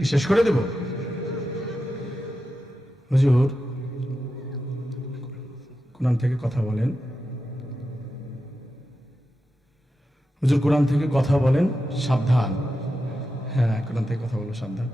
কি শেষ করে দেব? হুজুর, কোরআন থেকে কথা বলেন। হুজুর, কোরআন থেকে কথা বলেন, সাবধান। হ্যাঁ কোরআন থেকে কথা বলো সাবধান।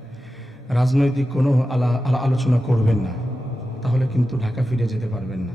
রাজনৈতিক কোনো আলা, আলা- আলোচনা করবেন না, তাহলে কিন্তু ঢাকা ফিরে যেতে পারবেন না।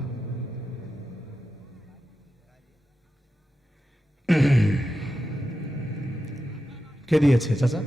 কে দিয়েছে, চাচা?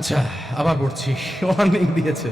আচ্ছা আবার পড়ছি। ওয়ার্নিং দিয়েছে।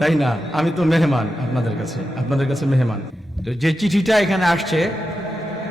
তাই না? আমি তো মেহমান আপনাদের কাছে আপনাদের কাছে মেহমান। তো যে চিঠিটা এখানে আসছে,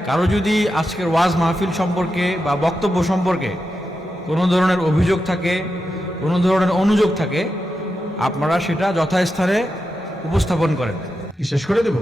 কারও যদি আজকের ওয়াজ মাহফিল সম্পর্কে বা বক্তব্য সম্পর্কে কোনো ধরনের অভিযোগ থাকে, কোনো ধরনের অনুযোগ থাকে, আপনারা সেটা যথাস্থানে উপস্থাপন করেন। কি, শেষ করে দেব?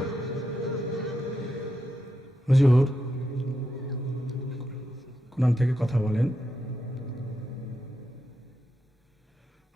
হুজুর, কোরআন থেকে কথা বলেন।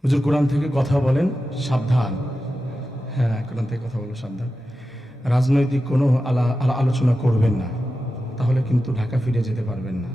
হুজুর কোরআন থেকে কথা বলেন, সাবধান। হ্যাঁ কোরআন থেকে কথা বলো সাবধান। রাজনৈতিক কোনো আলা, আলা- আলোচনা করবেন না, তাহলে কিন্তু ঢাকা ফিরে যেতে পারবেন না।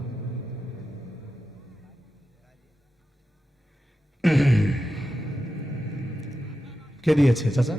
কে দিয়েছে, চাচা?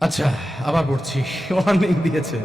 আচ্ছা আবার পড়ছি। ওয়ার্নিং দিয়েছে।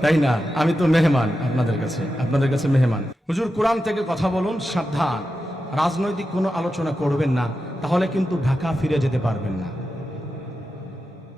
তাই না? আমি তো মেহমান আপনাদের কাছে আপনাদের কাছে মেহমান। হুজুর, কোরআন থেকে কথা বলুন, সাবধান। রাজনৈতিক কোনো আলোচনা করবেন না, তাহলে কিন্তু ঢাকা ফিরে যেতে পারবেন না।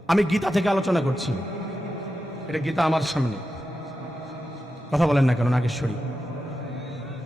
আমি গীতা থেকে আলোচনা করছি। এটা গীতা আমার সামনে। কথা বলেন না কেন, নাগেশ্বরী?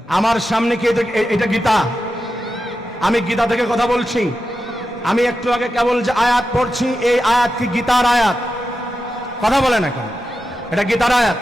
আমার সামনে কি এটা- গীতা? আমি গীতা থেকে কথা বলছি। আমি একটু আগে কেবল যে আয়াত পড়ছি, এই আয়াত কি গীতার আয়াত? কথা বলে না কেন? এটা গীতার আয়াত।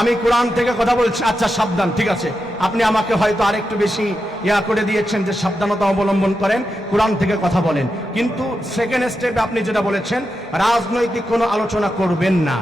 আমি কোরআন থেকে কথা বলছি আচ্ছা সাবধান, ঠিক আছে। আপনি আমাকে হয়তো আরেকটু বেশি ইয়া করে দিয়েছেন যে সাবধানতা অবলম্বন করেন, কোরআন থেকে কথা বলেন। কিন্তু সেকেন্ড স্টেপে আপনি যেটা বলেছেন, রাজনৈতিক কোনো আলোচনা করবেন না।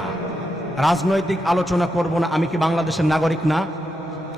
রাজনৈতিক আলোচনা করব না, আমি কি বাংলাদেশের নাগরিক না?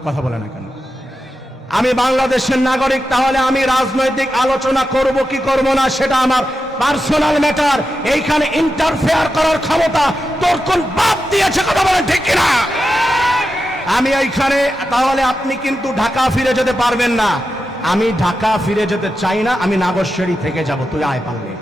কথা বলে না কেন? আমি বাংলাদেশের নাগরিক, তাহলে আমি রাজনৈতিক আলোচনা করব, কি করব না, সেটা আমার পার্সোনাল ম্যাটার এইখানে ইন্টারফেয়ার করার ক্ষমতা তোর কোন বাপ দিয়েছে কথা বলেন ঠিক কিনা আমি এইখানে, তাহলে আপনি কিন্তু ঢাকা ফিরে যেতে পারবেন না। আমি ঢাকা ফিরে যেতে চাই না, আমি নাগেশ্বরী থেকে যাব, তুই আয় পারলে।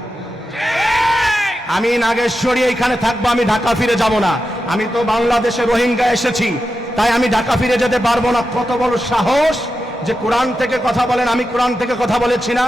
আমি নাগেশ্বরী এইখানে থাকব, আমি ঢাকা ফিরে যাব না। আমি তো বাংলাদেশে রোহিঙ্গা এসেছি, তাই আমি ঢাকা ফিরে যেতে পারব না। কত বড় সাহস যে কোরআন থেকে কথা বলেন, আমি কোরআন থেকে কথা বলেছি না।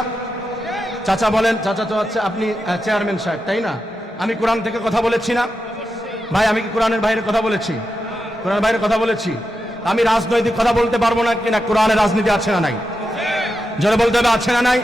চাচা বলেন, চাচা তো হচ্ছে আপনি চেয়ারম্যান সাহেব, তাই না? আমি কোরআন থেকে কথা বলেছি না। ভাই, আমি কি কোরআনের বাইরে কথা বলেছি? কোরআনের বাইরে কথা বলেছি? আমি রাজনৈতিক কথা বলতে পারব না কিনা কোরআনের রাজনীতি আছে না নাই? জোরে বলতে হবে, আছে না নাই?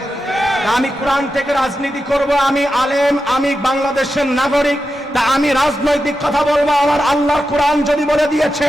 আমি কোরআন থেকে রাজনীতি করব, আমি আলেম, আমি বাংলাদেশের নাগরিক। তা আমি রাজনৈতিক কথা বলব, আমার আল্লাহ কোরআন যদি বলে দিয়েছে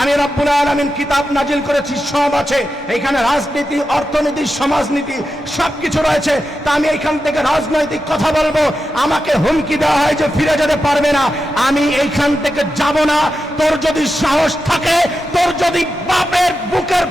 আমি রব্বুল আলামিন কিতাব নাজিল করেছি, সব আছে। এখানে রাজনীতি, অর্থনীতি, সমাজনীতি, সবকিছু রয়েছে। তা আমি এখান থেকে রাজনৈতিক কথা বলব, আমাকে হুমকি দেওয়া হয় যে ফিরে যেতে পারবে না। আমি এইখান থেকে যাব না। তোর যদি সাহস থাকে, তোর যদি বাপের বুকের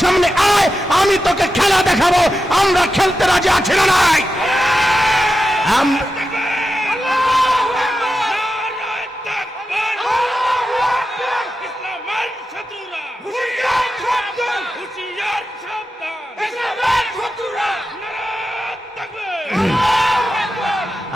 সামনে আয়, আমি তোকে খেলা দেখাবো। আমরা খেলতে রাজি আছি না নাই?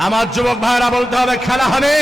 আমার যুবক ভাইরা বলতে হবে, খেলা হবে।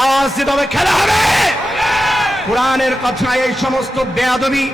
আওয়াজ দিতে হবে, খেলা হবে। কোরআনের কথা, এই সমস্ত বেয়াদবি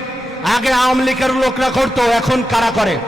আগে আওয়ামী লীগের লোকরা করতো, এখন কারা করে?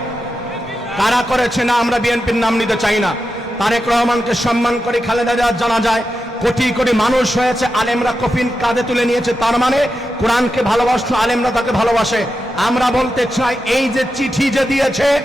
কারা করেছে না আমরা বিএনপির নাম নিতে চাই না। তারেক রহমানকে সম্মান করে খালেদা জিয়া জানা যায়, কোটি কোটি মানুষ হয়েছে, আলেমরা কফিন কাঁধে তুলে নিয়েছে, তার মানে কোরআনকে ভালোবাসতো, আলেমরা তাকে ভালোবাসে। আমরা বলতে চাই, এই যে চিঠি যে দিয়েছে,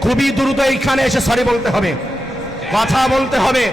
খুবই দ্রুত এইখানে এসে সরি বলতে হবে। কথা বলতে হবে,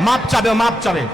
মাপ চাবে মাপ চাবে।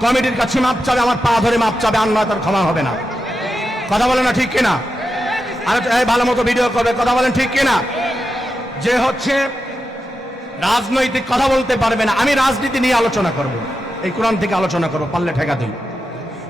কমিটির কাছে মাপ চাবে, আমার পা ধরে মাপ চাবে, আর নয় তার ক্ষমা হবে না। কথা বলে না ঠিক কিনা? ভালো মতো ভিডিও করবে, কথা বলেন ঠিক কিনা? যে হচ্ছে রাজনৈতিক কথা বলতে পারবে না। আমি রাজনীতি নিয়ে আলোচনা করব। এই কোরআন থেকে আলোচনা করব, পারলে ঠেকা তুই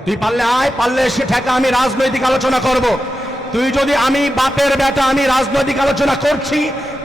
তুই পারলে আয়, পারলে এসে ঠেকা, আমি রাজনৈতিক আলোচনা করব। তুই যদি আমি বাপের বেটা, আমি রাজনৈতিক আলোচনা করছি,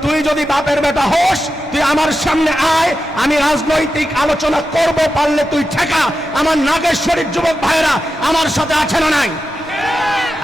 তুই যদি বাপের বেটা হোস, তুই আমার সামনে আয়, আমি রাজনৈতিক আলোচনা করব, পারলে তুই ঠেকা। আমার নাগেশ্বরীর যুবক ভাইয়েরা, আমার সাথে আছে না নাই?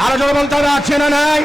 আরও জোরে বলতে হবে, আছে না নাই?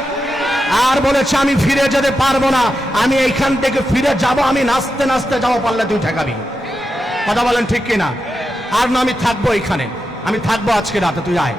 আর বলেছে, আমি ফিরে যেতে পারব না। আমি এইখান থেকে ফিরে যাব, আমি নাচতে নাচতে যাব, পারলে তুই ঠেকাবি। কথা বলেন ঠিক কিনা? আর না, আমি থাকব এইখানে। আমি থাকব আজকে রাতে, তুই আয়।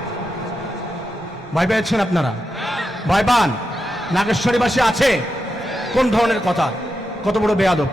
ভয় পেয়েছেন আপনারা? ভয় পান? নাগেশ্বরীবাসী আছে? কোন ধরনের কথা? কত বড় বেয়াদব।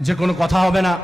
যে কোনো কথা হবে না,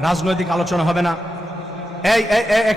রাজনৈতিক আলোচনা হবে না। এই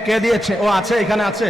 কে দিয়েছে? ও আছে, এখানে আছে।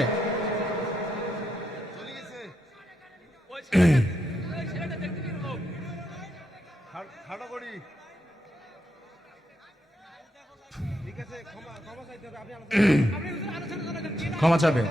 ক্ষমা চাবে।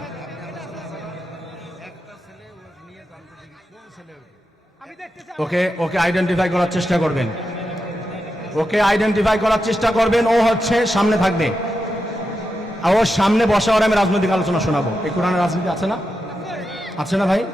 ওকে ওকে আইডেন্টিফাই করার চেষ্টা করবেন। ওকে আইডেন্টিফাই করার চেষ্টা করবেন। ও হচ্ছে সামনে থাকবে। ওর সামনে বসা আমি রাজনৈতিক আলোচনা শোনাবো। এই কোরআনের রাজনীতি আছে না? আছে না ভাই?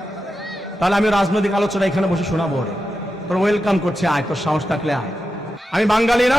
তাহলে আমি রাজনৈতিক আলোচনা এখানে বসে শোনাবো ওরে। তোর ওয়েলকাম করছে, আয়, তোর সাহস থাকলে আয়। আমি বাঙালি না,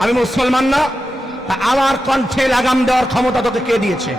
আমি মুসলমান না, তা আমার কণ্ঠে লাগাম দেওয়ার ক্ষমতা তোকে কে দিয়েছে?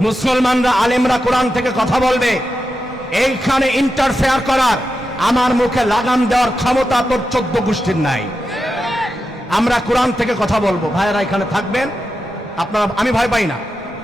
মুসলমানরা, আলেমরা কোরআন থেকে কথা বলবে। এইখানে ইন্টারফেয়ার করার আমার মুখে লাগাম দেওয়ার ক্ষমতা তোর চোদ্দ গোষ্ঠীর নাই। আমরা কোরআন থেকে কথা বলব। ভাইয়েরা এখানে থাকবেন। আপনারা, আমি ভয় পাই না।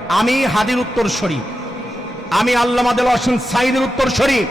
আমি হাদির উত্তর শরীফ। আমি আল্লামা দেল হোসেন সাইদের উত্তর শরীফ।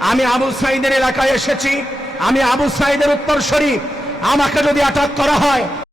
আমি আবু সাইদের এলাকায় এসেছি। আমি আবু সাইদের উত্তর শরীফ। আমাকে যদি অ্যাটাক করা হয়